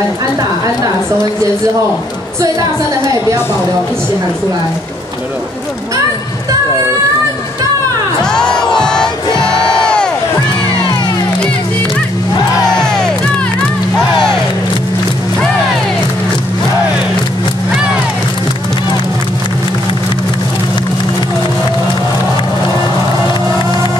安打安打收音机之后，最大声的嘿，不要保留，一起喊出来。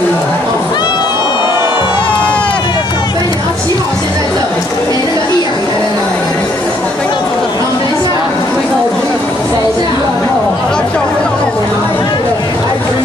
哦，线在这，哎，那个一？好，等一下，等一下。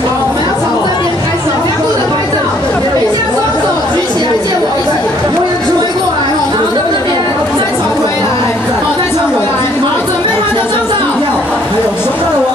好，我们要从这边开始，不要顾拍照。等一下，双手举起来，借我一起挥过来哦，然后到这边再传回来，好，再传回来，好，准备他的双手。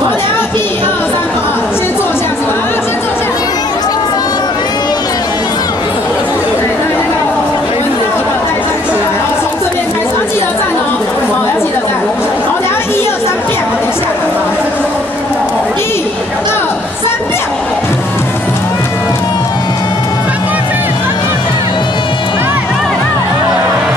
好，一二，三。